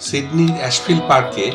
সিডনির অ্যাশফিল পার্কে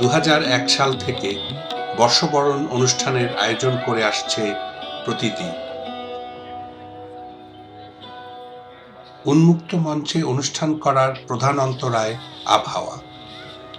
দু হাজার এক সাল থেকে বর্ষবরণ অনুষ্ঠানের আয়োজন করে আসছে প্রতিটি। উন্মুক্ত মঞ্চে অনুষ্ঠান করার প্রধান অন্তরায় আবহাওয়া।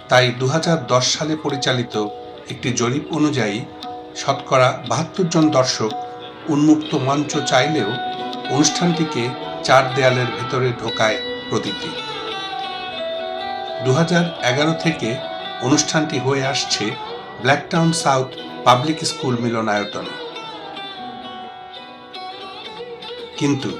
তাই দু হাজার দশ সালে পরিচালিত একটি জরিপ অনুযায়ী শতকরা বাহাত্তর জন দর্শক উন্মুক্ত মঞ্চ চাইলেও অনুষ্ঠানটিকে চার দেয়ালের ভেতরে ঢোকায় প্রতীকী। দু হাজার এগারো থেকে অনুষ্ঠানটি হয়ে আসছে ব্ল্যাকটাউন সাউথ পাবলিক স্কুল মিলনায়তনে। কিন্তু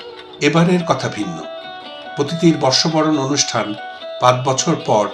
এবারের কথা ভিন্ন। প্রতিটির বর্ষবরণ অনুষ্ঠান পাঁচ বছর পর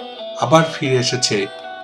আবার ফিরে এসেছে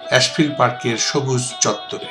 অ্যাশফিল পার্কের সবুজ চত্বরে।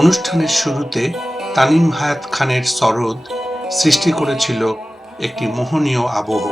অনুষ্ঠানের শুরুতে তানিম হায়াত খানের সরদ সৃষ্টি করেছিল একটি মোহনীয় আবহ।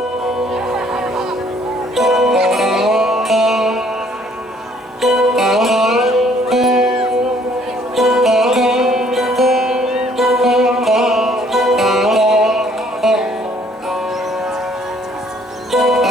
প্রিয়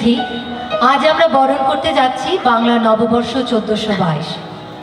সুধী আজ আমরা বরণ করতে যাচ্ছি বাংলা নববর্ষ চোদ্দশো বাইশ।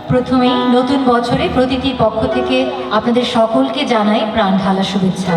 প্রথমেই নতুন বছরে প্রতিটি পক্ষ থেকে আপনাদের সকলকে জানাই প্রাণ ঢালা শুভেচ্ছা।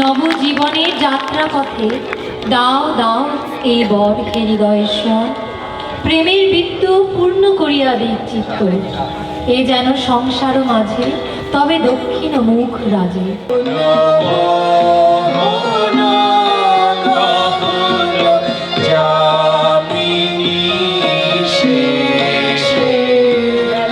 নবজীবনের যাত্রা পথে দাও দাও এই বর হে হৃদয়েশ্বর। প্রেমের বৃত্ত পূর্ণ করিয়া চিত্ত। এ যেন সংসার মাঝে, তবে দক্ষিণ মুখ রাজে।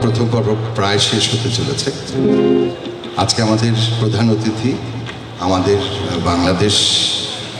প্রথম পর্ব প্রায় শেষ হতে চলেছে। আজকে আমাদের প্রধান অতিথি আমাদের বাংলাদেশ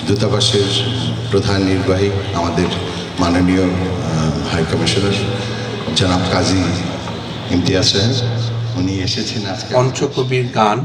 দূতাবাসের প্রধান নির্বাহী আমাদের মাননীয় হাই কমিশনার জনাব কাজী ইমতিয়াজ সাহেব উনি এসেছেন আজকে। পঞ্চকবির গান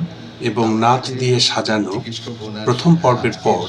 এবং নাচ দিয়ে সাজানো প্রথম পর্বের পর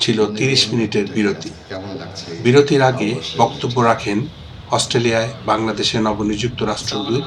ছিল তিরিশ মিনিটের বিরতি। কেমন লাগছে? বিরতির আগে বক্তব্য রাখেন অস্ট্রেলিয়ায় বাংলাদেশের নবনিযুক্ত রাষ্ট্রদূত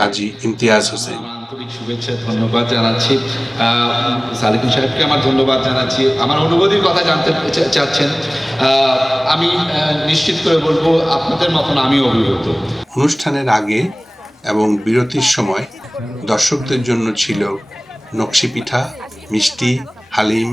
কাজী ইমতিয়াজ হোসেন। আন্তরিক শুভেচ্ছা ধন্যবাদ জানাচ্ছি। সালিকুন সাহেবকে আমার ধন্যবাদ জানাচ্ছি। আমার অনুভূতির কথা জানতে চাচ্ছেন। আমি নিশ্চিত করে বলব আপনাদের মতন আমি অভিভূত। অনুষ্ঠানের আগে এবং বিরতির সময় দর্শকদের জন্য ছিল নকশি পিঠা মিষ্টি হালিম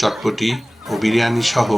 চটপটি ও বিরিয়ানি সহ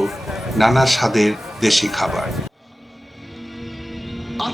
নানা স্বাদের দেশি খাবার।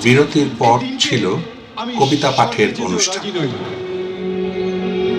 বিরতির পর ছিল কবিতা পাঠের অনুষ্ঠান।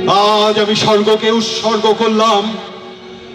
আজ আমি স্বর্গকে উৎসর্গ করলাম।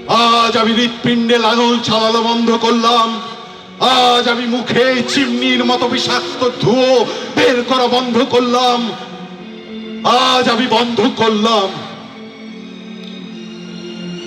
আজ আমি হৃৎপিণ্ডে লাঙল চালানো বন্ধ করলাম। আজ আমি মুখে চিমনির মতো বিষাক্ত ধুয়ো বের করা বন্ধ করলাম। আজ আমি বন্ধ করলাম।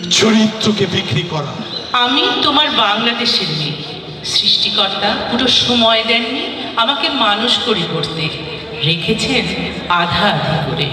চরিত্রকে বিক্রি করা। আমি তোমার বাংলাদেশের মেয়ে। সৃষ্টিকর্তা পুরো সময় দেননি, আমাকে মানুষ করি করতে। রেখেছেন আধা আধি করে।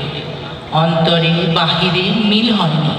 অন্তরে বাহিরে মিল হয়নি।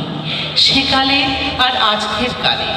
সেকালে আর আজকের কালে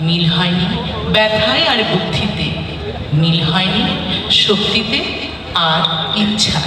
মিল হয়নি ব্যথায় আর বুদ্ধিতে। মিল হয়নি শক্তিতে আর ইচ্ছা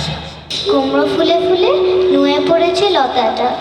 কুমড়ো ফুলে ফুলে নুয়ে পড়েছে লতাটা।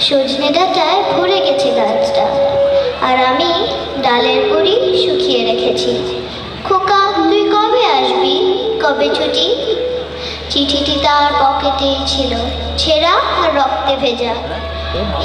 সজনে ডাঁটায় ভরে গেছে গাছটা। আর আমি ডালের গুড়ি শুকিয়ে রেখেছি। খোকা, তুই কবে আসবি? কবে ছুটি? চিঠিটি তার পকেটেই ছিল, ছেঁড়া আর রক্তে ভেজা।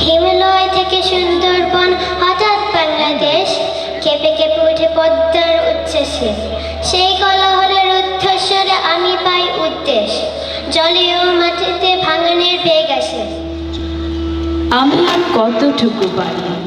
হিমালয় থেকে সুন্দরবন, হঠাৎ বাংলাদেশ, কেঁপে কেঁপে উঠে পদ্মার উচ্ছ্বাসে। সেই কলাহলের উদ্ধস্বরে আমি পাই উদ্দেশ, জলে ও মাটিতে ভাঙনের বেগ আসে। আমি কতটুকু পারি?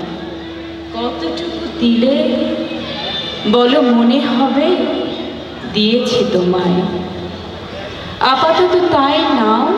কতটুকু দিলে? বলো, মনে হবে? দিয়েছি তোমায়। আপাতত তাই নাও,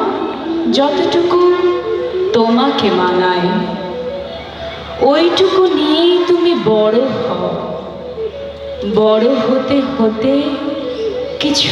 যতটুকু তোমাকে মানায়। ওইটুকু নিয়েই তুমি বড় হও। বড় হতে হতে কিছু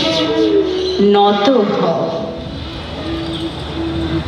নত হও।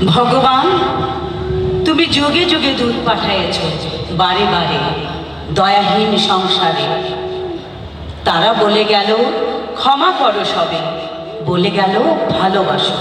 ভগবান, তুমি যুগে যুগে দুধ পাঠাইছ বারে বারে। দয়াহীন সংসারে। তারা বলে গেল, ক্ষমা করো সবে। বলে গেল, ভালোবাসো।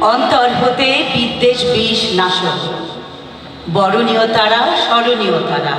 অন্তর হতে বিদ্বেষ বিষ নাশক বরণীয় তারা, স্মরণীয় তারা।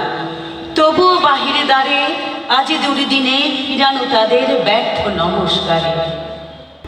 তবুও বাহিরে দাঁড়ে আজি দুর্দিনে ফিরানো তাদের ব্যর্থ নমস্কারে।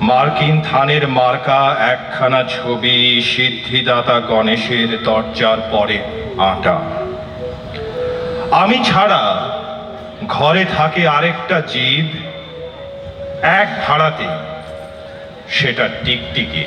মার্কিন থানের মার্কা, একখানা ছবি সিদ্ধিদাতা গণেশের দরজার পরে আটা। আমি ছাড়া ঘরে থাকে আরেকটা জীব এক ভাড়াতে, সেটা টিকটিকি।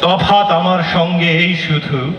তফাৎ আমার সঙ্গে এই শুধু,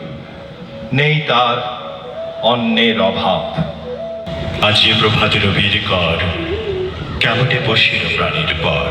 নেই তার অন্যের অভাব। আজি প্রভাতের রবির কর, কেমনে বসিল প্রাণীর পর?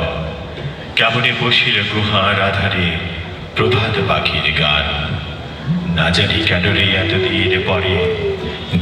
কেমনে বসিল গুহার আধারে প্রভাত পাখির গান? না জানি কেন রে এতদিন পরে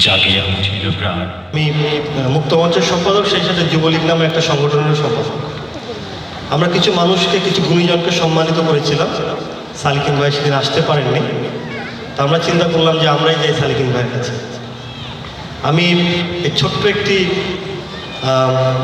জাগিয়া উঠিল প্রাণ। আমি মুক্তমঞ্চের সম্পাদক সেই সাথে যুবলীগ নামে একটা সংগঠনের সম্পাদক। আমরা কিছু মানুষকে কিছু গুণীজনকে সম্মানিত করেছিলাম। সালিকিন ভাই সেদিন আসতে পারেননি। তো আমরা চিন্তা করলাম যে আমরাই যাই সালিকিন ভাইয়ের কাছে। আমি এই ছোট্ট একটি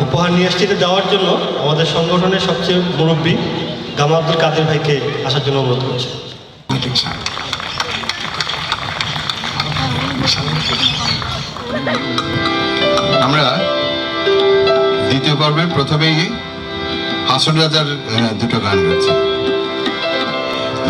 উপহার নিয়ে এসছি দেওয়ার জন্য আমাদের সংগঠনের সবচেয়ে মুরব্বী গামা আব্দুল কাদের ভাইকে আসার জন্য অনুরোধ করছি। আমরা দ্বিতীয় পর্বের প্রথমেই হাসন রাজার দুটো গান গাচ্ছি।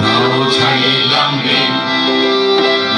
নাও ছাড়িলাম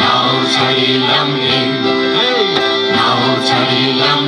নাও ছাড়িলাম নাও ছাড়িলাম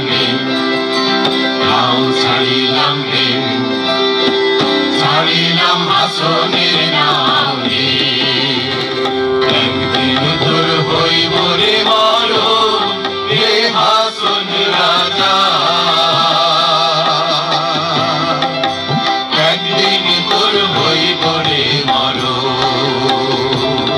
নাও ছাড়িলাম রে ছাড়িলাম হাসনের নাম।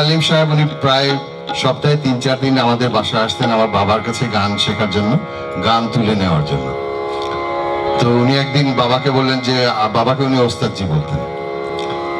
আলিম সাহেব, উনি প্রায় সপ্তাহে তিন, চার দিন আমাদের বাসায় আসতেন আমার বাবার কাছে গান শেখার জন্য, গান তুলে নেওয়ার জন্য। তো উনি একদিন বাবাকে বললেন যে বাবাকে উনি ওস্তাদজি বলতেন।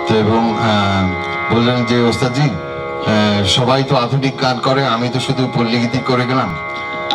তো এবং বললেন যে, ওস্তাদজি সবাই তো আধুনিক গান করে, আমি তো শুধু পল্লীগীতি করে গেলাম।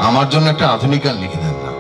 আমার জন্য একটা আধুনিক গান লিখে দেন না।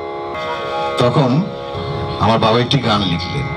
তখন আমার বাবা একটি গান লিখলেন।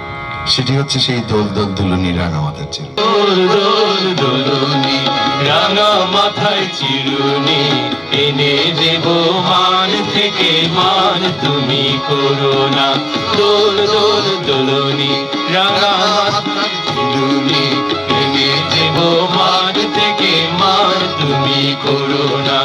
সেটি হচ্ছে সেই দোল দোল দুলনি রাঙা মাথার ছিল রাঙা মাথায় চিরুনি। এনে দেব মান থেকে মান তুমি করো না দোল দোল দোলনি রাঙা চিরুনি এনে দেব মান থেকে মান তুমি করো না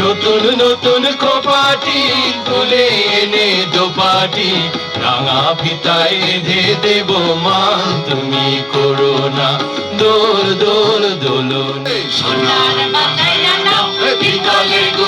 নতুন নতুন খোপাটি তুলে এনে দোপাটি রাঙা ফিতায় বেঁধে দেব মা তুমি করো না দোল দোল দোল সোনার মাথায় নাও পিতলে গোড়া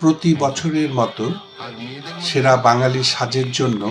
প্রতি বছরের মতো সেরা বাঙালি সাজের জন্য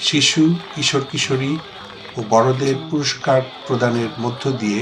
শিশু, কিশোর কিশোরী ও বড়দের পুরস্কার প্রদানের মধ্য দিয়ে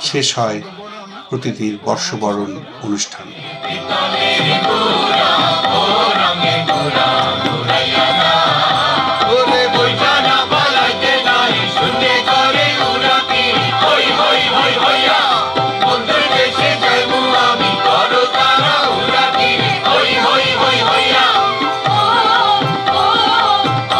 শেষ হয় প্রতিটির বর্ষবরণ অনুষ্ঠান।